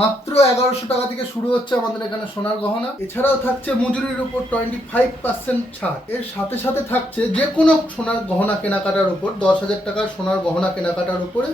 মাত্র এগারোশো টাকা থেকে শুরু হচ্ছে আমাদের এখানে সোনার গহনা। এছাড়াও থাকছে মজুরির উপর টোয়েন্টি ফাইভ পার্সেন্ট ছাড়। এর সাথে সাথে থাকছে যে কোনো সোনার গহনা কেনাকাটার উপর, দশ হাজার টাকার সোনার গহনা কেনাকাটার উপরে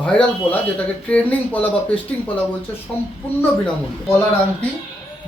ভাইরাল পলা, যেটাকে ট্রেন্ডিং পলা বা পেস্টিং পলা বলছে, সম্পূর্ণ বিনামূল্যে। পলার আংটি,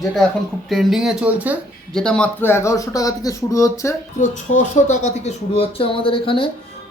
যেটা এখন খুব ট্রেন্ডিংয়ে চলছে, যেটা মাত্র এগারোশো টাকা থেকে শুরু হচ্ছে, পুরো ছশো টাকা থেকে শুরু হচ্ছে আমাদের এখানে।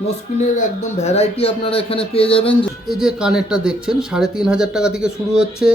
নোসপিনের একদম ভ্যারাইটি আপনারা এখানে পেয়ে যাবেন। এই যে কানেরটা দেখছেন, সাড়ে তিন হাজার টাকা থেকে শুরু হচ্ছে।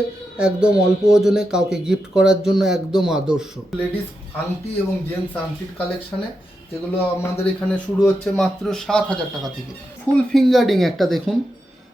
একদম অল্প ওজনে কাউকে গিফট করার জন্য একদম আদর্শ। লেডিস আংটি এবং জেন্টস আংটির কালেকশানে যেগুলো আমাদের এখানে শুরু হচ্ছে মাত্র সাত হাজার টাকা থেকে। ফুল ফিঙ্গারিং একটা দেখুন,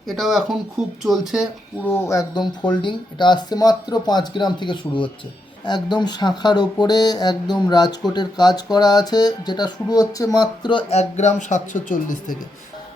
এটাও এখন খুব চলছে, পুরো একদম ফোল্ডিং এটা আসছে মাত্র পাঁচ গ্রাম থেকে শুরু হচ্ছে। একদম শাখার ওপরে একদম রাজকোটের কাজ করা আছে, যেটা শুরু হচ্ছে মাত্র এক গ্রাম সাতশো চল্লিশ থেকে।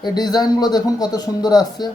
এই ডিজাইনগুলো দেখুন কত সুন্দর আসছে।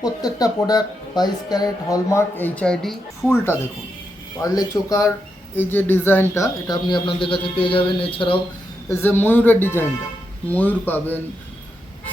প্রত্যেকটা প্রোডাক্ট বাইশ ক্যারেট হলমার্ক এইচআইডি ফুলটা দেখুন। পারলে চোকার এই যে ডিজাইনটা, এটা আপনি আপনাদের কাছে পেয়ে যাবেন। এছাড়াও এই যে ময়ূরের ডিজাইনটা, ময়ূর পাবেন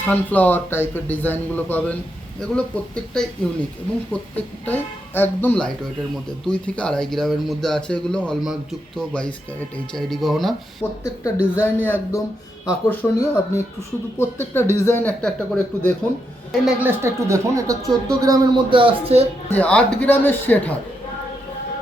সানফ্লাওয়ার টাইপের ডিজাইনগুলো পাবেন। এগুলো প্রত্যেকটাই ইউনিক এবং প্রত্যেকটাই একদম লাইট ওয়েটের মধ্যে। দুই থেকে আড়াই গ্রামের মধ্যে আছে এগুলো হলমার্কযুক্ত বাইশ ক্যারেট এইচআইডি গহনা। প্রত্যেকটা ডিজাইনই একদম আকর্ষণীয়। আপনি একটু শুধু প্রত্যেকটা ডিজাইন একটা একটা করে একটু দেখুন। এই নেকলেসটা একটু দেখুন। এটা চোদ্দ গ্রামের মধ্যে আসছে। যে আট গ্রামের শেট হার।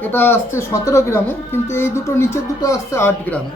এটা আসছে সতেরো গ্রামে, কিন্তু এই দুটো নিচের দুটো আসছে আট গ্রামে।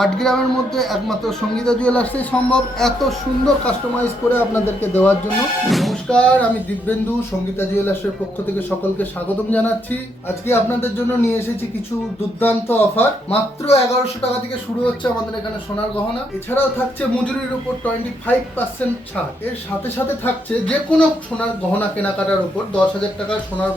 আট গ্রামের মধ্যে একমাত্র সঙ্গীতা জুয়েলার্সেই সম্ভব এত সুন্দর কাস্টমাইজ করে আপনাদেরকে দেওয়ার জন্য। নমস্কার, আমি দিব্যেন্দু, সঙ্গীতা জুয়েলার্সের পক্ষ থেকে সকলকে স্বাগতম জানাচ্ছি। আজকে আপনাদের জন্য নিয়ে এসেছি কিছু দুর্দান্ত অফার মাত্র এগারোশো টাকা থেকে শুরু হচ্ছে আমাদের এখানে সোনার গহনা। এছাড়াও থাকছে মজুরির উপর টোয়েন্টি ফাইভ পার্সেন্ট ছাড়। এর সাথে সাথে থাকছে যে কোনো সোনার গহনা কেনাকাটার উপর, দশ হাজার টাকার সোনার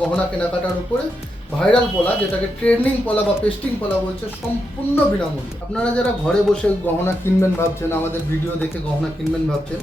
গহনা কেনাকাটার উপরে ভাইরাল পলা, যেটাকে ট্রেন্ডিং পলা বা পেস্টিং পলা বলছে, সম্পূর্ণ বিনামূল্যে। আপনারা যারা ঘরে বসে গহনা কিনবেন ভাবছেন, আমাদের ভিডিও দেখে গহনা কিনবেন ভাবছেন,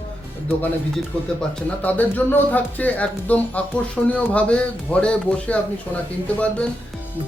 দোকানে ভিজিট করতে পারছেন না, তাদের জন্যও থাকছে একদম আকর্ষণীয়ভাবে ঘরে বসে আপনি সোনা কিনতে পারবেন।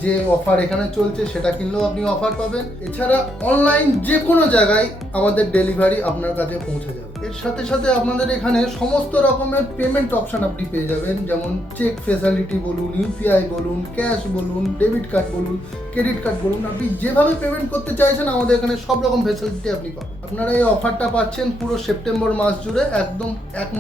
যে অফার এখানে চলছে, সেটা কিনলেও আপনি অফার পাবেন। এছাড়া অনলাইন যে কোনো জায়গায় আমাদের ডেলিভারি আপনার কাছে পৌঁছে যাবে। এর সাথে সাথে আপনাদের এখানে সমস্ত রকমের পেমেন্ট অপশন আপনি পেয়ে যাবেন। যেমন চেক ফেসিলিটি বলুন ইউপিআই বলুন ক্যাশ বলুন ডেবিট কার্ড বলুন ক্রেডিট কার্ড বলুন, আপনি যেভাবে পেমেন্ট করতে চাইছেন, আমাদের এখানে সব রকম ফেসিলিটি আপনি পাবেন। আপনারা এই অফারটা পাচ্ছেন পুরো সেপ্টেম্বর মাস জুড়ে, একদম এক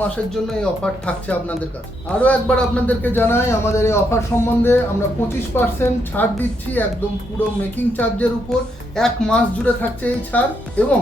মাসের জন্য এই অফার থাকছে আপনাদের কাছে। আরও একবার আপনাদেরকে জানাই, আমাদের এই অফার সম্বন্ধে আমরা পঁচিশ পার্সেন্ট ছাড় দিচ্ছি একদম পুরো মেকিং চার্জের উপর। এক মাস জুড়ে থাকছে এই ছাড় এবং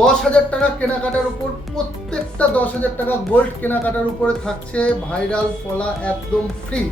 দশ হাজার টাকা কেনাকাটার উপর, প্রত্যেকটা দশ হাজার টাকা গোল্ড কেনাকাটার উপরে থাকছে ভাইরাল ফলা একদম ফ্রি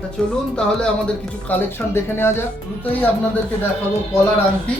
তা চলুন তাহলে আমাদের কিছু কালেকশন দেখে নেওয়া যাক। দ্রুতই আপনাদেরকে দেখাবো কলার আংটি,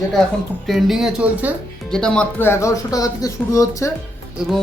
যেটা এখন খুব ট্রেন্ডিংয়ে চলছে, যেটা মাত্র এগারোশো টাকা থেকে শুরু হচ্ছে এবং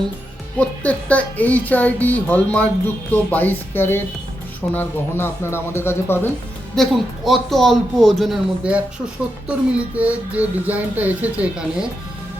প্রত্যেকটা এইচআইডি হলমার্কযুক্ত বাইশ ক্যারেট সোনার গহনা আপনারা আমাদের কাছে পাবেন। দেখুন, কত অল্প ওজনের মধ্যে, একশো সত্তর মিলিতে যে ডিজাইনটা এসেছে এখানে,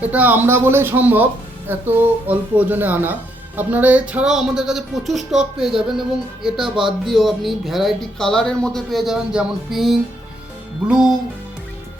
এটা আমরা বলেই সম্ভব, এত অল্প ওজনে আনা। আপনারা এছাড়াও আমাদের কাছে প্রচুর স্টক পেয়ে যাবেন এবং এটা বাদ দিয়েও আপনি ভ্যারাইটি কালারের মধ্যে পেয়ে যাবেন, যেমন পিঙ্ক ব্লু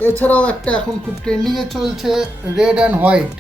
এছাড়াও একটা এখন খুব ট্রেন্ডিংয়ে চলছে রেড অ্যান্ড হোয়াইট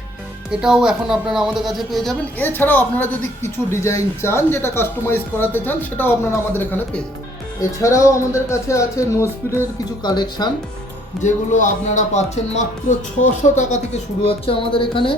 এটাও এখন আপনারা আমাদের কাছে পেয়ে যাবেন। এছাড়াও আপনারা যদি কিছু ডিজাইন চান, যেটা কাস্টমাইজ করাতে চান, সেটাও আপনারা আমাদের এখানে পেয়ে যাবেন। এছাড়াও আমাদের কাছে আছে নোসপিডের কিছু কালেকশান যেগুলো আপনারা পাচ্ছেন মাত্র ছশো টাকা থেকে শুরু হচ্ছে আমাদের এখানে।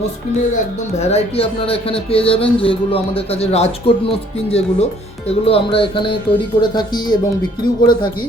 নোসপিনের একদম ভ্যারাইটি আপনারা এখানে পেয়ে যাবেন, যেগুলো আমাদের কাছে রাজকোট নোসপিন যেগুলো, এগুলো আমরা এখানে তৈরি করে থাকি এবং বিক্রিও করে থাকি।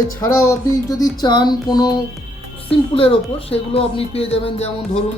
এছাড়াও আপনি যদি চান কোনো সিম্পলের ওপর, সেগুলো আপনি পেয়ে যাবেন। যেমন ধরুন,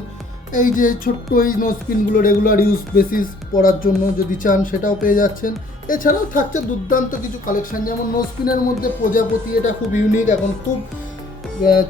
এই যে ছোট্ট এই নোসপিনগুলো রেগুলার ইউজ বেসিস পড়ার জন্য যদি চান, সেটাও পেয়ে যাচ্ছেন। এছাড়াও থাকছে দুর্দান্ত কিছু কালেকশন যেমন নোসপিনের মধ্যে প্রজাপতি, এটা খুব ইউনিক এখন খুব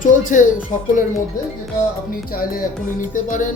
চলছে সকলের মধ্যে, যেটা আপনি চাইলে এখনই নিতে পারেন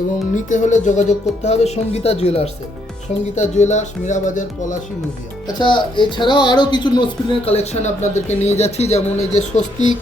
এবং নিতে হলে যোগাযোগ করতে হবে সঙ্গীতা জুয়েলার্সে সঙ্গীতা জুয়েলার্স মীরাবাজার, পলাশি, নদিয়া। আচ্ছা এছাড়াও আরও কিছু নোসপিনের কালেকশান আপনাদেরকে নিয়ে যাচ্ছি, যেমন এই যে স্বস্তিক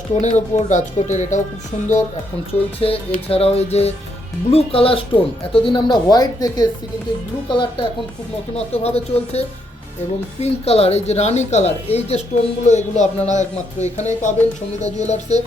স্টোনের ওপর রাজকোটের, এটাও খুব সুন্দর, এখন চলছে। এছাড়াও এই যে ব্লু কালার স্টোন। এতদিন আমরা হোয়াইট দেখে এসেছি, কিন্তু এই ব্লু কালারটা এখন খুব নতুনত্বভাবে চলছে এবং পিঙ্ক কালার, এই যে রানি কালার, এই যে স্টোনগুলো, এগুলো আপনারা একমাত্র এখানেই পাবেন সঙ্গীতা জুয়েলার্সে।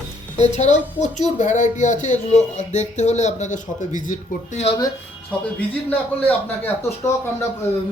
এছাড়াও প্রচুর ভ্যারাইটি আছে, এগুলো দেখতে হলে আপনাকে শপে ভিজিট করতেই হবে। শপে ভিজিট না করলে আপনাকে এত স্টক আমরা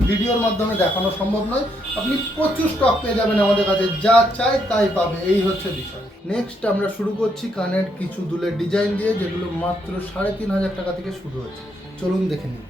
ভিডিওর মাধ্যমে দেখানো সম্ভব নয়। আপনি প্রচুর স্টক পেয়ে যাবেন আমাদের কাছে। যা চাই তাই পাবে। এই হচ্ছে বিষয়। নেক্সট আমরা শুরু করছি কানের কিছু দুলের ডিজাইন দিয়ে, যেগুলো মাত্র সাড়ে তিন হাজার টাকা থেকে শুরু হচ্ছে। চলুন দেখে নিন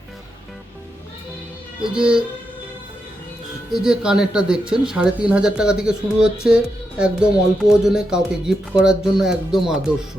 এই যে এই যে কানেরটা দেখছেন, সাড়ে তিন হাজার টাকা থেকে শুরু হচ্ছে। একদম অল্প ওজনে কাউকে গিফট করার জন্য একদম আদর্শ।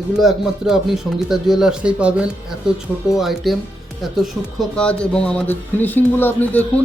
এগুলো একমাত্র আপনি সঙ্গীতা জুয়েলার্সেই পাবেন। এত ছোট আইটেম এত সূক্ষ্ম কাজ এবং আমাদের ফিনিশিংগুলো আপনি দেখুন,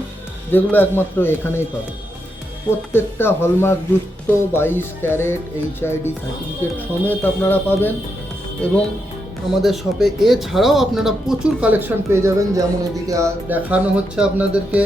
যেগুলো একমাত্র এখানেই পাবেন। প্রত্যেকটা হলমার্ক যুক্ত বাইশ ক্যারেট এইচআইডি সার্টিফিকেট সমেত আপনারা পাবেন এবং আমাদের শপে এছাড়াও আপনারা প্রচুর কালেকশন পেয়ে যাবেন, যেমন এদিকে দেখানো হচ্ছে আপনাদেরকে।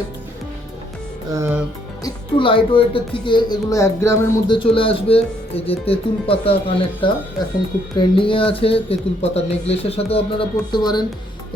একটু লাইট ওয়েটের থেকে এগুলো এক গ্রামের মধ্যে চলে আসবে। এই যে তেঁতুল পাতা কানেরটা এখন খুব ট্রেন্ডিংয়ে আছে, তেঁতুল পাতা নেকলেসের সাথেও আপনারা পড়তে পারেন।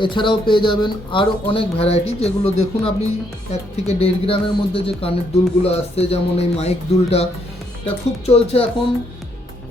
এছাড়াও পেয়ে যাবেন আরও অনেক ভ্যারাইটি যেগুলো দেখুন আপনি এক থেকে দেড় গ্রামের মধ্যে যে কানের দুলগুলো আসছে যেমন এই মাইক দুলটা এটা খুব চলছে এখন।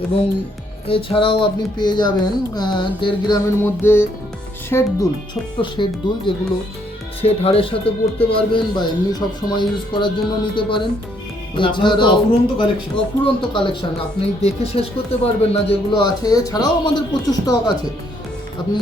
এবং এছাড়াও আপনি পেয়ে যাবেন দেড় গ্রামের মধ্যে শেড দুল ছোট্ট শেড দুল যেগুলো শেড হাড়ের সাথে পড়তে পারবেন বা এমনি সব সময় ইউজ করার জন্য নিতে পারেন। মানে অফুরন্ত কালেকশন অফুরন্ত কালেকশন আপনি দেখে শেষ করতে পারবেন না যেগুলো আছে। এছাড়াও আমাদের প্রচুর স্টক আছে। আপনি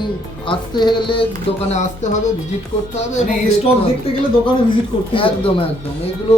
আসতে গেলে দোকানে আসতে হবে ভিজিট করতে হবে মানে এবং স্টক দেখতে গেলে দোকানে ভিজিট করতে হবে। একদম একদম। এগুলো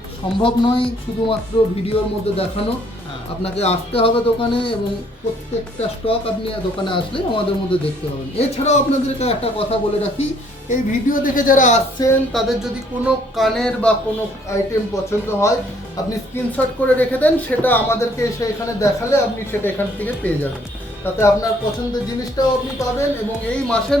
সম্ভব নয় শুধুমাত্র ভিডিওর মধ্যে দেখানো। হ্যাঁ। আপনাকে আসতে হবে দোকানে এবং প্রত্যেকটা স্টক আপনি দোকানে আসলে আমাদের মধ্যে দেখতে পাবেন। এছাড়াও আপনাদেরকে একটা কথা বলে রাখি এই ভিডিও দেখে যারা আসছেন তাদের যদি কোনো কানের বা কোনো আইটেম পছন্দ হয় আপনি স্ক্রিনশট করে রেখে দেন সেটা আমাদেরকে এসে এখানে দেখালে আপনি সেটা এখান থেকে পেয়ে যাবেন। তাতে আপনার পছন্দের জিনিসটাও আপনি পাবেন এবং এই মাসের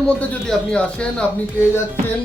মধ্যে যদি আপনি আসেন, আপনি পেয়ে যাচ্ছেন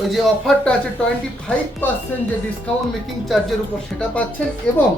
ওই যে অফারটা আছে টোয়েন্টি ফাইভ পার্সেন্ট যে ডিসকাউন্ট মেকিং চার্জের উপর সেটা পাচ্ছেন এবং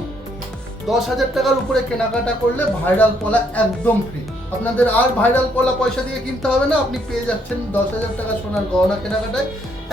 দশ হাজার টাকার উপরে কেনাকাটা করলে ভাইরাল পলা একদম ফ্রি আপনাদের আর ভাইরাল পলা পয়সা দিয়ে কিনতে হবে না, আপনি পেয়ে যাচ্ছেন দশ হাজার টাকা সোনার গহনা কেনাকাটায়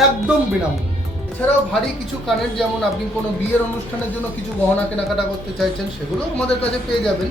একদম বিনামূল্যে। এছাড়াও ভারী কিছু কানের, যেমন আপনি কোনো বিয়ের অনুষ্ঠানের জন্য কিছু গহনা কেনাকাটা করতে চাইছেন সেগুলো আমাদের কাছে পেয়ে যাবেন।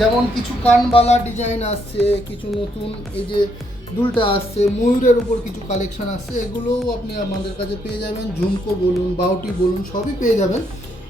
যেমন কিছু কানবালা ডিজাইন আসছে, কিছু নতুন এই যে দুলটা আসছে, ময়ূরের উপর কিছু কালেকশন আসছে, এগুলোও আপনি আমাদের কাছে পেয়ে যাবেন। ঝুমকো বলুন, বাউটি বলুন, সবই পেয়ে যাবেন।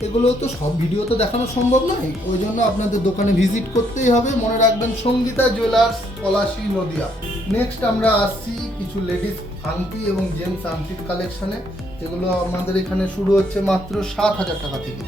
এগুলো তো সব ভিডিও তো দেখানো সম্ভব নয়, ওই জন্য আপনাদের দোকানে ভিজিট করতেই হবে। মনে রাখবেন, সঙ্গীতা জুয়েলার্স পলাশি, নদিয়া। নেক্সট আমরা আসছি কিছু লেডিস আংটি এবং জেন্টস আংটির কালেকশনে যেগুলো আমাদের এখানে শুরু হচ্ছে মাত্র সাত হাজার টাকা থেকে।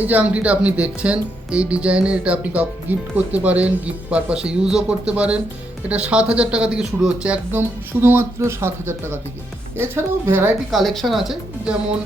এই যে আংটিটা আপনি দেখছেন, এই ডিজাইনে এটা আপনি গিফট করতে পারেন গিফট পারপাসে ইউজও করতে পারেন। এটা সাত হাজার টাকা থেকে শুরু হচ্ছে, একদম শুধুমাত্র সাত হাজার টাকা থেকে। এছাড়াও ভ্যারাইটি কালেকশন আছে, যেমন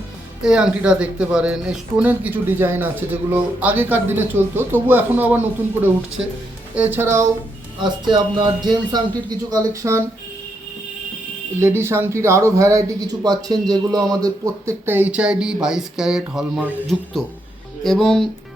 এই আংটিটা দেখতে পারেন, এই স্টোনের কিছু ডিজাইন আছে যেগুলো আগেকার দিনে চলতো তবু এখনও আবার নতুন করে উঠছে। এছাড়াও আসছে আপনার জেন্টস আংটির কিছু কালেকশন লেডিস আংটির আরও ভ্যারাইটি কিছু পাচ্ছেন যেগুলো আমাদের প্রত্যেকটা এইচআইডি বাইশ ক্যারেট হলমার্ক যুক্ত। এবং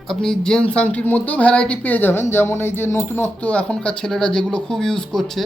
আপনি জেন্টস আংটির মধ্যেও ভ্যারাইটি পেয়ে যাবেন যেমন এই যে নতুনত্ব এখনকার ছেলেরা যেগুলো খুব ইউজ করছে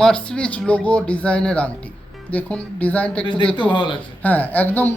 মার্সিরিজ লোগো ডিজাইনের আংটি। দেখুন ডিজাইনটা একটু দেখুন। ভালো লাগছে। হ্যাঁ একদম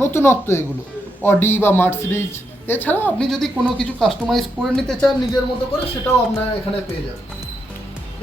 নতুনত্ব এগুলো। অডি বা মার্সিডিজ। এছাড়াও আপনি যদি কোনো কিছু কাস্টমাইজ করে নিতে চান নিজের মতো করে সেটাও আপনারা এখানে পেয়ে যাবেন।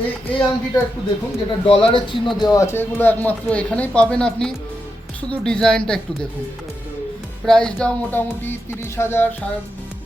এই এই আংটিটা একটু দেখুন যেটা ডলারের চিহ্ন দেওয়া আছে এগুলো একমাত্র এখানেই পাবেন আপনি। শুধু ডিজাইনটা একটু দেখুন। প্রাইসটাও মোটামুটি তিরিশ হাজার সাড়ে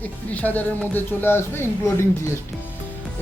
একত্রিশ হাজারের মধ্যে চলে আসবে ইনক্লুডিং জিএসটি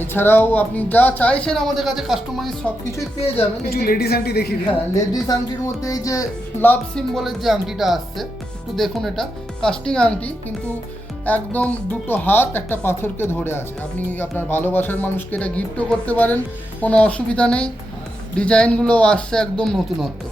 এছাড়াও আপনি যা চাইছেন আমাদের কাছে কাস্টমাইজ সব কিছুই পেয়ে যাবেন। কিছু লেডিস আংটি দেখি হ্যাঁ লেডিস আংটির মধ্যে এই যে লাভ সিম্বলের যে আংটিটা আসছে একটু দেখুন এটা। কাস্টিং আংটি কিন্তু একদম দুটো হাত একটা পাথরকে ধরে আছে। আপনি আপনার ভালোবাসার মানুষকে এটা গিফটও করতে পারেন, কোনো অসুবিধা নেই। ডিজাইনগুলো আসছে একদম নতুনত্ব।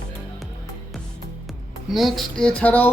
নেক্সট এছাড়াও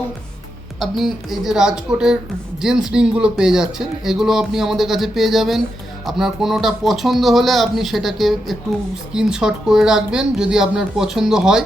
আপনি এই যে রাজকোটের জেন্টস রিংগুলো পেয়ে যাচ্ছেন, এগুলো আপনি আমাদের কাছে পেয়ে যাবেন। আপনার কোনোটা পছন্দ হলে আপনি সেটাকে একটু স্ক্রিনশট করে রাখবেন। যদি আপনার পছন্দ হয়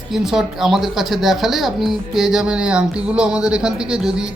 স্ক্রিনশট আমাদের কাছে দেখালে আপনি পেয়ে যাবেন এই আংটিগুলো আমাদের এখান থেকে। যদি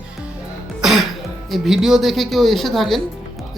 এই ভিডিও দেখে কেউ এসে থাকেন,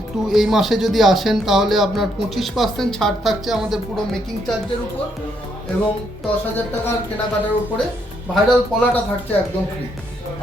একটু এই মাসে যদি আসেন তাহলে আপনার পঁচিশ পার্সেন্ট ছাড় থাকছে আমাদের পুরো মেকিং চার্জের উপর এবং দশ হাজার টাকার কেনাকাটার উপরে ভাইরাল পলাটা থাকছে একদম ফ্রি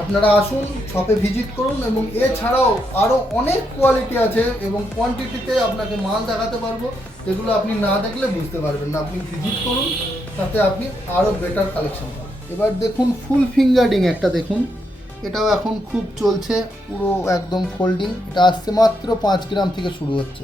আপনারা আসুন শপে ভিজিট করুন এবং এছাড়াও আরও অনেক কোয়ালিটি আছে এবং কোয়ান্টিটিতে আপনাকে মাল দেখাতে পারব যেগুলো আপনি না দেখলে বুঝতে পারবেন না। আপনি ভিজিট করুন, তাতে আপনি আরও বেটার কালেকশন পাবেন। এবার দেখুন ফুল ফিঙ্গারিং একটা দেখুন। এটাও এখন খুব চলছে পুরো একদম ফোল্ডিং এটা আসছে মাত্র পাঁচ গ্রাম থেকে শুরু হচ্ছে।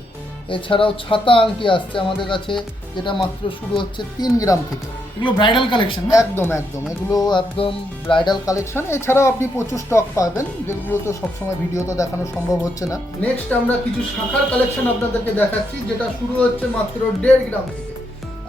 এছাড়াও ছাতা আংটি আসছে আমাদের কাছে যেটা মাত্র শুরু হচ্ছে তিন গ্রাম থেকে। এগুলো ব্রাইডাল কালেকশন একদম একদম। এগুলো একদম ব্রাইডাল কালেকশন এছাড়াও আপনি প্রচুর স্টক পাবেন যেগুলো তো সবসময় ভিডিওতে দেখানো সম্ভব হচ্ছে না। নেক্সট আমরা কিছু শাখার কালেকশন আপনাদেরকে দেখাচ্ছি যেটা শুরু হচ্ছে মাত্র দেড় গ্রাম থেকে।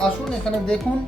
আসুন এখানে দেখুন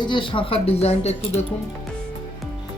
এই যে শাখার ডিজাইনটা একটু দেখুন।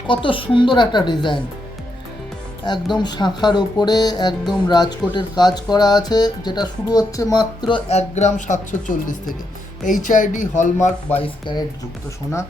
কত সুন্দর একটা ডিজাইন একদম শাখার ওপরে একদম রাজকোটের কাজ করা আছে, যেটা শুরু হচ্ছে মাত্র এক গ্রাম সাতশো চল্লিশ থেকে। এইচআইডি হলমার্ক বাইশ ক্যারেট যুক্ত সোনা।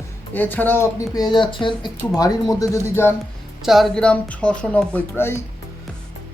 এছাড়াও আপনি পেয়ে যাচ্ছেন, একটু ভারীর মধ্যে যদি যান, চার গ্রাম ছশো নব্বই, প্রায়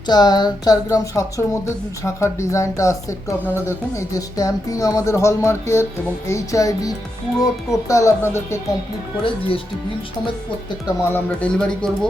চার চার গ্রাম সাতশোর মধ্যে শাখার ডিজাইনটা আসছে, একটু আপনারা দেখুন। এই যে স্ট্যাম্পিং আমাদের হলমার্কের এবং এইচআইডি পুরো টোটাল আপনাদেরকে কমপ্লিট করে জিএসটি বিল সমেত প্রত্যেকটা মাল আমরা ডেলিভারি করব।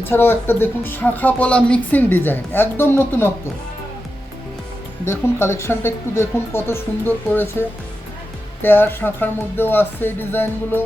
এছাড়াও একটা দেখুন শাখা পলা মিক্সিং ডিজাইন একদম নতুনত্ব। দেখুন কালেকশনটা একটু দেখুন কত সুন্দর করেছে। পেয়ার শাখার মধ্যেও আসছে এই ডিজাইনগুলো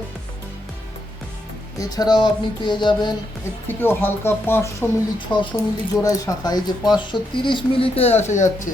এছাড়াও আপনি পেয়ে যাবেন এর থেকেও হালকা পাঁচশো মিলি ছশো মিলি জোড়ায় শাখা। এই যে পাঁচশো তিরিশ মিলিতে আসে যাচ্ছে।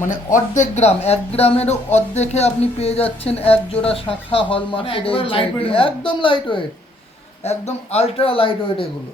মানে অর্ধেক গ্রাম এক গ্রামেরও অর্ধেকে আপনি পেয়ে যাচ্ছেন এক জোড়া শাখা lightweight এর একদম লাইট ওয়েট একদম আলট্রা লাইট ওয়েট এগুলো।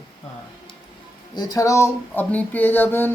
এছাড়াও আপনি পেয়ে যাবেন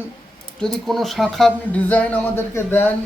যদি কোনো শাখা আপনি ডিজাইন আমাদেরকে দেন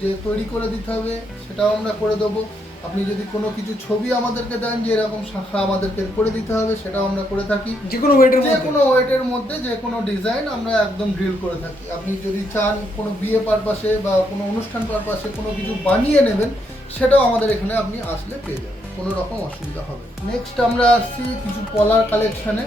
যে তৈরি করে দিতে হবে সেটাও আমরা করে দেবো। আপনি যদি কোনো কিছু ছবি আমাদেরকে দেন যে এরকম শাখা আমাদেরকে করে দিতে হবে সেটাও আমরা করে থাকি। যে কোনো ওয়েটের যে কোনো ওয়েটের মধ্যে যে কোনো ডিজাইন আমরা একদম ড্রিল করে থাকি। আপনি যদি চান কোনো বিয়ে পারপাসে বা কোনো অনুষ্ঠান পারপাসে কোনো কিছু বানিয়ে নেবেন সেটাও আমাদের এখানে আপনি আসলে পেয়ে যাবেন। কোনো রকম অসুবিধা হবে। নেক্সট আমরা আসছি কিছু পলার কালেকশানে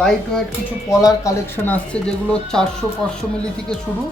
লাইট ওয়েট কিছু পলার কালেকশান আসছে যেগুলো চারশো, পাঁচশো মিলি থেকে শুরু।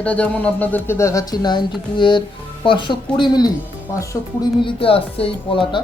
এটা যেমন আপনাদেরকে দেখাচ্ছি নাইনটি টু এর পাঁচশো কুড়ি মিলি পাঁচশো কুড়ি মিলিতে আসছে এই পলাটা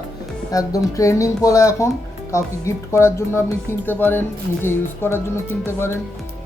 একদম ট্রেন্ডিং পলা এখন। কাউকে গিফট করার জন্য আপনি কিনতে পারেন, নিজে ইউজ করার জন্য কিনতে পারেন।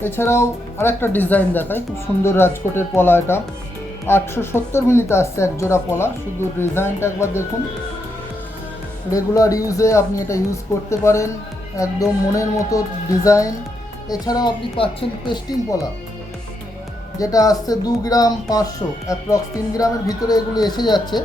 এছাড়াও আরেকটা ডিজাইন দেখায় খুব সুন্দর রাজকোটের পলা এটা আটশো সত্তর মিলিতে আসছে এক জোড়া পলা শুধু ডিজাইনটা একবার দেখুন। রেগুলার ইউজে আপনি এটা ইউজ করতে পারেন, একদম মনের মতো ডিজাইন এছাড়াও আপনি পাচ্ছেন পেস্টিং পলা যেটা আসছে দু গ্রাম পাঁচশো অ্যাপ্রক্স তিন গ্রামের ভিতরে এগুলো এসে যাচ্ছে।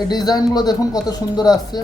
এই ডিজাইনগুলো দেখুন কত সুন্দর আসছে।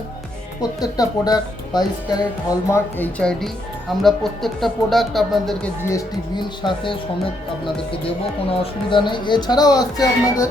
প্রত্যেকটা প্রোডাক্ট বাইশ ক্যারেট হলমার্ক এইচআইডি আমরা প্রত্যেকটা প্রোডাক্ট আপনাদেরকে জিএসটি বিল সাথে সমেত আপনাদেরকে দেবো, কোনো অসুবিধা নেই। এছাড়াও আসছে আপনাদের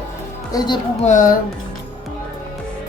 এই যে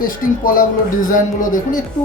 টেস্টিং পলাগুলোর ডিজাইনগুলো দেখুন, একটু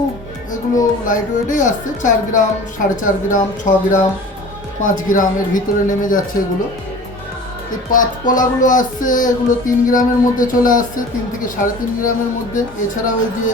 এগুলো লাইট ওয়েটেই আসছে, চার গ্রাম, সাড়ে চার গ্রাম, ছ গ্রাম, পাঁচ গ্রামের ভিতরে নেমে যাচ্ছে এগুলো। এই পাত পলাগুলো আসছে, এগুলো তিন গ্রামের মধ্যে চলে আসছে, তিন থেকে সাড়ে তিন গ্রামের মধ্যে। এছাড়াও ওই যে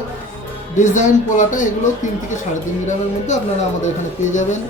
ডিজাইন পলাটা, এগুলো তিন থেকে সাড়ে তিন গ্রামের মধ্যে আপনারা আমাদের এখানে পেয়ে যাবেন।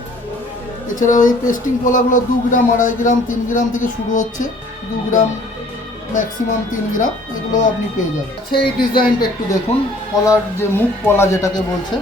এছাড়াও এই পেস্টিং পলাগুলো দু গ্রাম, আড়াই গ্রাম, তিন গ্রাম থেকে শুরু হচ্ছে। দু গ্রাম ম্যাক্সিমাম তিন গ্রাম এগুলো আপনি পেয়ে যাবেন। সেই ডিজাইনটা একটু দেখুন, পলার যে মুখ পলা যেটাকে বলছে।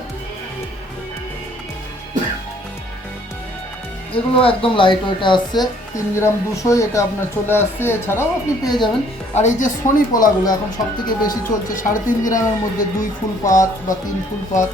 এগুলো একদম লাইট ওয়েটে আসছে, তিন গ্রাম দুশোই এটা আপনার চলে আসছে, এছাড়াও আপনি পেয়ে যাবেন। আর এই যে শনি পলাগুলো এখন সব থেকে বেশি চলছে, সাড়ে তিন গ্রামের মধ্যে দুই ফুল পাত বা তিন ফুল পাত,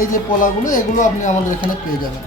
এই যে পলাগুলো, এগুলো আপনি আমাদের এখানে পেয়ে যাবেন।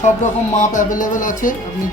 সব রকম মাপ অ্যাভেলেবেল আছে, আপনি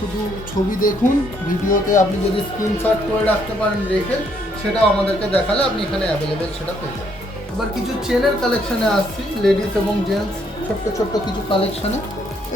শুধু ছবি দেখুন, ভিডিওতে আপনি যদি স্ক্রিনশট করে রাখতে পারেন রেখে, সেটাও আমাদেরকে দেখালে আপনি এখানে অ্যাভেলেবেল সেটা পেয়ে যাবেন। এবার কিছু চেনের কালেকশানে আসছি লেডিস এবং জেন্টস ছোট্ট ছোট্ট কিছু কালেকশানে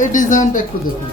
এই ডিজাইনটা একটু দেখুন।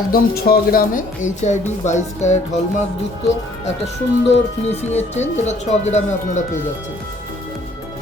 একদম ছ গ্রামে এইচআইডি বাইশ ক্যারেট হলমার্ক যুক্ত, একটা সুন্দর ফিনিশিংয়ের চেন যেটা ছ গ্রামে আপনারা পেয়ে যাচ্ছেন।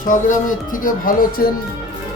ছ গ্রামের থেকে ভালো চেন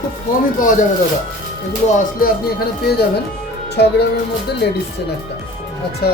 খুব কমই পাওয়া যাবে দাদা। এগুলো আসলে আপনি এখানে পেয়ে যাবেন। ছ গ্রামের মধ্যে লেডিস চেন একটা। আচ্ছা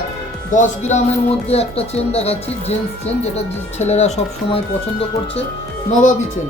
দশ গ্রামের মধ্যে একটা চেন দেখাচ্ছি জেন্টস চেন যেটা ছেলেরা সব সময় পছন্দ করছে নবাবি চেন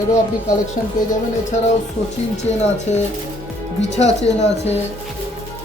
এরও আপনি কালেকশন পেয়ে যাবেন। এছাড়াও সচিন চেন আছে বিছা চেন আছে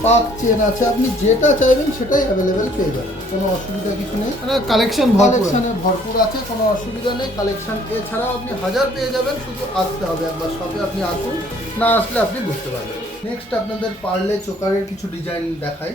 পাক চেন আছে। আপনি যেটা চাইবেন সেটাই অ্যাভেলেবেল পেয়ে যাবেন। কোনো অসুবিধা কিছু নেই। কালেকশন ভরপুর। ভরপুর আছে কোনো অসুবিধা নেই। কালেকশন এছাড়াও আপনি হাজার পেয়ে যাবেন শুধু আসতে হবে একবার শপে আপনি আসুন না আসলে আপনি বুঝতে পারবেন। নেক্সট আপনাদের পার্লে চোকারের কিছু ডিজাইন দেখাই।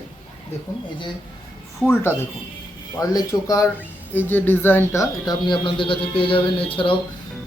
দেখুন, এই যে ফুলটা দেখুন। পার্লে চোকার এই যে ডিজাইনটা এটা আপনি আপনাদের কাছে পেয়ে যাবেন। এছাড়াও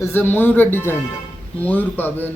এই যে ময়ূরের ডিজাইনটা ময়ূর পাবেন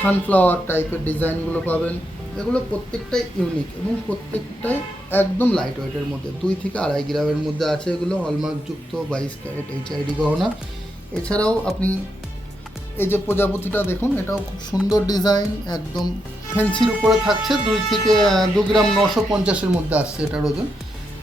সানফ্লাওয়ার টাইপের ডিজাইনগুলো পাবেন। এগুলো প্রত্যেকটাই ইউনিক এবং প্রত্যেকটাই একদম লাইট ওয়েটের মধ্যে। দুই থেকে আড়াই গ্রামের মধ্যে আছে এগুলো হলমার্কযুক্ত বাইশ ক্যারেট এইচআইডি গহনা। এছাড়াও আপনি এই যে প্রজাপতিটা দেখুন, এটাও খুব সুন্দর ডিজাইন, একদম ফেন্সির উপরে থাকছে, দুই থেকে দু গ্রাম নশো পঞ্চাশের মধ্যে আসছে এটার ওজন।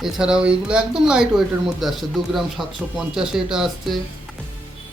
এছাড়াও এইগুলো একদম লাইট ওয়েটের মধ্যে আসছে, দু গ্রাম সাতশো পঞ্চাশে এটা আসছে,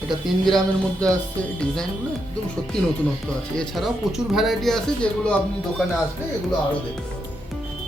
এটা তিন গ্রামের মধ্যে আসছে ডিজাইনগুলো একদম সত্যি নতুনত্ব আছে। এছাড়াও প্রচুর ভ্যারাইটি আছে, যেগুলো আপনি দোকানে আসলে এগুলো আরও দেখতে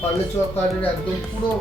পার্লে চকারের একদম পুরো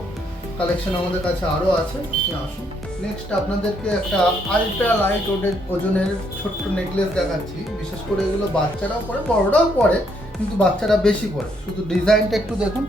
কালেকশন আমাদের কাছে আরও আছে, আপনি আসুন। নেক্সট আপনাদেরকে একটা আলট্রা লাইট ওডের ওজনের ছোট্ট নেকলেস দেখাচ্ছি। বিশেষ করে এগুলো বাচ্চারাও পরে, বড়রাও পরে, কিন্তু বাচ্চারা বেশি পরে। শুধু ডিজাইনটা একটু দেখুন।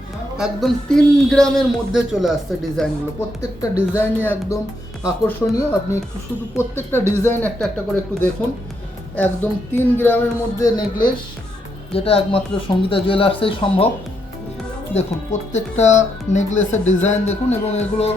একদম তিন গ্রামের মধ্যে চলে আসছে ডিজাইনগুলো প্রত্যেকটা ডিজাইনই একদম আকর্ষণীয়। আপনি একটু শুধু প্রত্যেকটা ডিজাইন একটা একটা করে একটু দেখুন। একদম তিন গ্রামের মধ্যে নেকলেস যেটা একমাত্র সঙ্গীতা জুয়েলার্সেই সম্ভব। দেখুন, প্রত্যেকটা নেকলেসের ডিজাইন দেখুন এবং এগুলো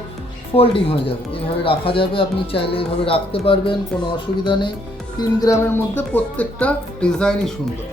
ফোল্ডিং হয়ে যাবে। এইভাবে রাখা যাবে, আপনি চাইলে এইভাবে রাখতে পারবেন, কোনো অসুবিধা নেই। তিন গ্রামের মধ্যে প্রত্যেকটা ডিজাইনই সুন্দর।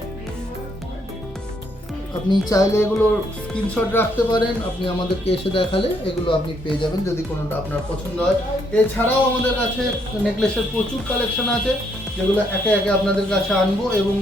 আপনি চাইলে এগুলোর স্ক্রিনশট রাখতে পারেন, আপনি আমাদেরকে এসে দেখালে এগুলো আপনি পেয়ে যাবেন, যদি কোনোটা আপনার পছন্দ হয়। এছাড়াও আমাদের কাছে নেকলেসের প্রচুর কালেকশন আছে, যেগুলো একে একে আপনাদের কাছে আনব এবং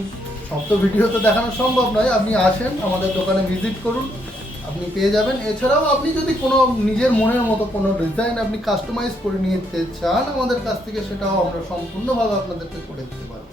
সব তো ভিডিও তো দেখানো সম্ভব নয়। আপনি আসেন, আমাদের দোকানে ভিজিট করুন। আপনি পেয়ে যাবেন। এছাড়াও আপনি যদি কোনো নিজের মনের মতো কোনো ডিজাইন আপনি কাস্টমাইজ করে নিতে চান আমাদের কাছ থেকে, সেটাও আমরা সম্পূর্ণভাবে আপনাদেরকে করে দিতে পারব।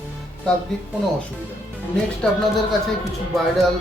তার দিক কোনো অসুবিধা নেক্সট আপনাদের কাছে কিছু ব্রাইডাল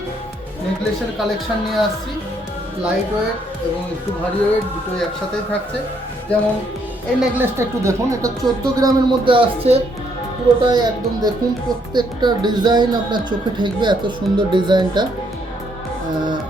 নেকলেসের কালেকশান নিয়ে আসছি। লাইট ওয়েট এবং একটু ভারী ওয়েট দুটোই একসাথেই থাকছে। যেমন এই নেকলেসটা একটু দেখুন, এটা চোদ্দ গ্রামের মধ্যে আসছে। পুরোটাই একদম দেখুন, প্রত্যেকটা ডিজাইন আপনার চোখে ঠেকবে, এত সুন্দর ডিজাইনটা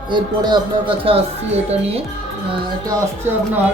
এরপরে আপনার কাছে আসছি এটা নিয়ে। এটা আসছে আপনার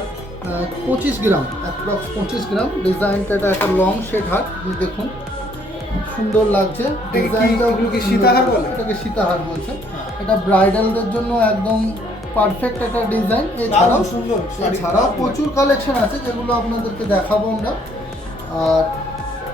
পঁচিশ গ্রাম অ্যাপ্রক্স পঁচিশ গ্রাম। ডিজাইনটা এটা একটা লং শেড হাট আপনি দেখুন। সুন্দর লাগছে। এটা কি- ডিজাইনটা এগুলো কি সীতাহার বলে? এটাকে সীতাহার বলছে। এটা ব্রাইডালদের জন্য একদম পারফেক্ট একটা ডিজাইন এছাড়াও সুন্দর এছাড়াও প্রচুর কালেকশন আছে যেগুলো আপনাদেরকে দেখাবো আমরা। আর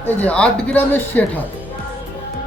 এই যে আট গ্রামের শেট হাট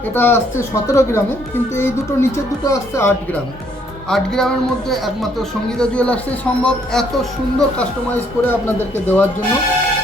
এটা আসছে সতেরো গ্রামে কিন্তু এই দুটো নিচের দুটো আসছে আট গ্রামে। আট গ্রামের মধ্যে একমাত্র সঙ্গীতা জুয়েলার্সেই সম্ভব। এত সুন্দর কাস্টমাইজ করে আপনাদেরকে দেওয়ার জন্য।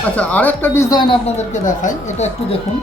আচ্ছা আর একটা ডিজাইন আপনাদেরকে দেখাই এটা একটু দেখুন।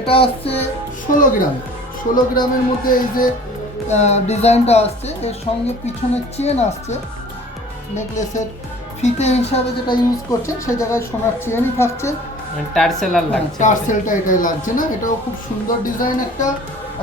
এটা আসছে ষোলো গ্রাম। ষোলো গ্রামের মধ্যে এই যে ডিজাইনটা আসছে এর সঙ্গে পিছনে চেন আসছে। নেকলেসের ফিতে হিসাবে যেটা ইউজ করছেন সেই জায়গায় সোনার চেনই থাকছে। টার্সেলার লাগছে। টার্সেলটা এটাই লাগছে না। এটাও খুব সুন্দর ডিজাইন একটা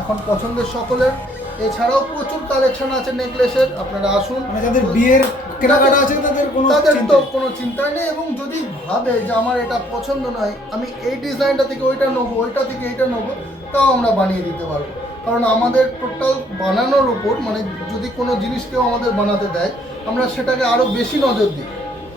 এখন পছন্দের সকলের। এছাড়াও প্রচুর কালেকশন আছে নেকলেসের আপনারা আসুন মানে যাদের বিয়ের কেনাকাটা আছে তাদের কোনো তাদের তো। কোনো চিন্তা নেই এবং যদি ভাবে যে আমার এটা পছন্দ নয় আমি এই ডিজাইনটা থেকে ওইটা নেব ওইটা থেকে এইটা নেব তাও আমরা বানিয়ে দিতে পারব কারণ আমাদের টোটাল বানানোর উপর মানে যদি কোনো জিনিস কেউ আমাদের বানাতে দেয় আমরা সেটাকে আরও বেশি নজর দিই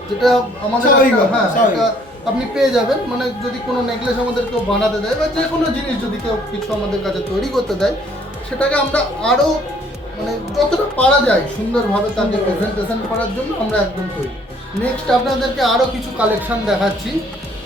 যেটা আমাদের হ্যাঁ। একটা আপনি পেয়ে যাবেন মানে যদি কোনো নেকলেস আমাদের কেউ বানাতে দেয় বা যে কোনো জিনিস যদি কেউ কিছু আমাদের কাছে তৈরি করতে দেয় সেটাকে আমরা আরও মানে যতটা পারা যায় সুন্দরভাবে তাকে প্রেজেন্টেশন করার জন্য আমরা একদম তৈরি। নেক্সট আপনাদেরকে আরও কিছু কালেকশান দেখাচ্ছি।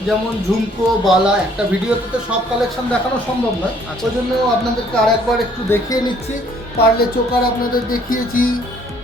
যেমন ঝুমকো বালা একটা ভিডিওতে তো সব কালেকশন দেখানো সম্ভব নয়। ওই জন্য আপনাদেরকে আরেকবার একটু দেখিয়ে নিচ্ছি। পারলে চোকার আপনাদের দেখিয়েছি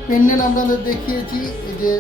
পেন্ডেন্ট আপনাদের দেখিয়েছি এই যে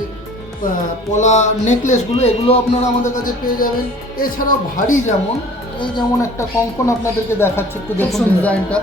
পলা নেকলেসগুলো এগুলো আপনারা আমাদের কাছে পেয়ে যাবেন। এছাড়াও ভারী যেমন এই যেমন একটা কঙ্কন আপনাদেরকে দেখাচ্ছে একটু দেখুন ডিজাইনটা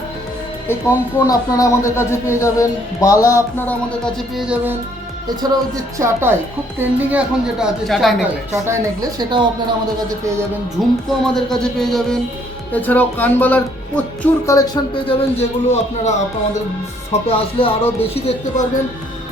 এই কঙ্কন আপনারা আমাদের কাছে পেয়ে যাবেন বালা আপনারা আমাদের কাছে পেয়ে যাবেন। এছাড়াও যে চাটাই খুব ট্রেন্ডিংয়ে এখন যেটা আছে চাটাই চাটাই। নেকলেস সেটাও আপনারা আমাদের কাছে পেয়ে যাবেন। ঝুমকো আমাদের কাছে পেয়ে যাবেন। এছাড়াও কানবালার প্রচুর কালেকশন পেয়ে যাবেন যেগুলো আপনারা আপ- আমাদের শপে আসলে আরও বেশি দেখতে পারবেন।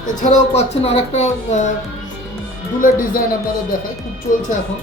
এছাড়াও পাচ্ছেন আরেকটা আহ, দুলের ডিজাইন আপনাদের দেখায় খুব চলছে এখন।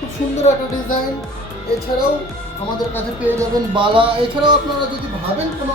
খুব সুন্দর একটা ডিজাইন এছাড়াও আমাদের কাছে পেয়ে যাবেন বালা। এছাড়াও আপনারা যদি ভাবেন কোনো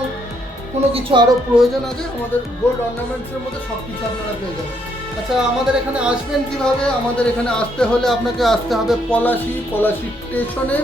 কোনো কিছু আরও প্রয়োজন আছে আমাদের গোল্ড অর্নামেন্টসের মধ্যে সব কিছু আপনারা পেয়ে যাবেন। আচ্ছা আমাদের এখানে আসবেন কীভাবে? আমাদের এখানে আসতে হলে আপনাকে আসতে হবে পলাশি পলাশি স্টেশনে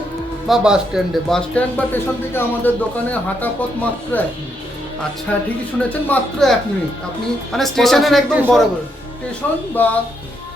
বা বাস স্ট্যান্ডে। বাস স্ট্যান্ড বা স্টেশন থেকে আমাদের দোকানে হাঁটা পথ মাত্র এক মিনিট। আচ্ছা ঠিকই শুনেছেন মাত্র এক মিনিট। আপনি মানে স্টেশনের একদম বরাবর। স্টেশন বা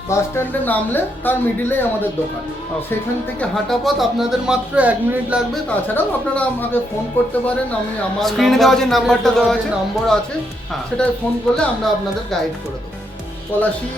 বাস স্ট্যান্ডে নামলে তার মিডিলেই আমাদের দোকান। সেখান থেকে হাঁটা পথ আপনাদের মাত্র এক মিনিট লাগবে। তাছাড়াও আপনারা আমাকে ফোন করতে পারেন। আমি আমার দেওয়া যে নাম্বারটা দেওয়া আছে? নম্বর আছে হ্যাঁ। সেটায় ফোন করলে আমরা আপনাদের গাইড করে দেবো। পলাশি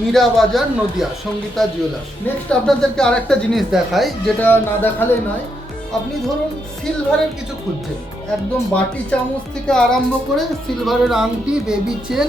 মীরা বাজার নদিয়া সঙ্গীতা জুয়েলার্স নেক্সট আপনাদেরকে আরেকটা জিনিস দেখাই যেটা না দেখালেই নয়। আপনি ধরুন সিলভারের কিছু খুঁজছেন। একদম বাটি চামচ থেকে আরম্ভ করে সিলভারের আংটি বেবি চেন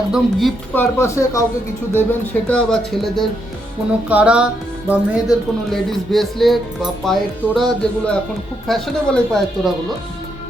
একদম গিফট পারপাসে কাউকে কিছু দেবেন সেটা বা ছেলেদের কোনো কারা বা মেয়েদের কোনো লেডিস ব্রেসলেট বা পায়ের তোড়া যেগুলো এখন খুব ফ্যাশনেবল এই পায়ের তোড়াগুলো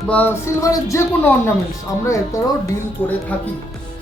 বা সিলভারের যে কোনো অর্নামেন্টস আমরা এরপরেও ডিল করে থাকি।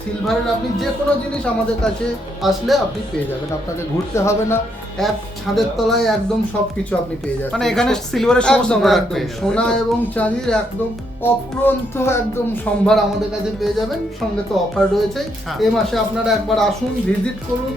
সিলভারের আপনি যে কোনো জিনিস আমাদের কাছে আসলে আপনি পেয়ে যাবেন, আপনাকে ঘুরতে হবে না। এক ছাদের তলায় একদম সব কিছু আপনি পেয়ে যাবেন মানে এখানে সিলভারের সমস্ত যাবেন, সোনা এবং চাঁদির একদম অফুরন্ত একদম সম্ভার আমাদের কাছে পেয়ে যাবেন। সঙ্গে তো অফার রয়েছে। হ্যাঁ। এই মাসে আপনারা একবার আসুন ভিজিট করুন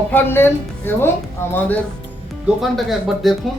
অফার নেন এবং আমাদের দোকানটাকে একবার দেখুন।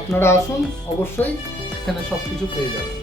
আপনারা আসুন অবশ্যই এখানে সব কিছু পেয়ে যাবেন।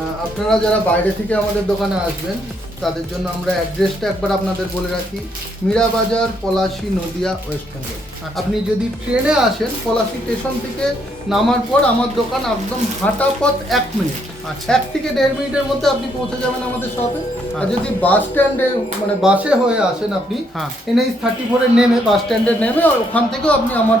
আপনারা যারা বাইরে থেকে আমাদের দোকানে আসবেন তাদের জন্য আমরা অ্যাড্রেসটা একবার আপনাদের বলে রাখি। মীরাবাজার পলাশি নদিয়া ওয়েস্ট বেঙ্গল। আপনি যদি ট্রেনে আসেন পলাশি স্টেশন থেকে নামার পর আমার দোকান একদম হাঁটা পথ এক মিনিট। আচ্ছা। এক থেকে দেড় মিনিটের মধ্যে আপনি পৌঁছে যাবেন আমাদের শপে। আর যদি বাস স্ট্যান্ডে মানে বাসে হয়ে আসেন আপনি হ্যাঁ। এনএইচ থার্টি ফোরে নেমে বাস স্ট্যান্ডে নেমে ওখান থেকেও আপনি আমার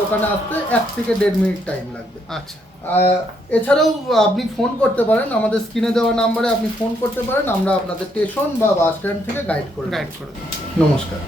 দোকানে আসতে এক থেকে দেড় মিনিট টাইম লাগবে। আচ্ছা। এছাড়াও আপনি ফোন করতে পারেন আমাদের স্ক্রিনে দেওয়া নাম্বারে আপনি ফোন করতে পারেন আমরা আপনাদের স্টেশন বা বাস স্ট্যান্ড থেকে গাইড করে গাইড করে নমস্কার।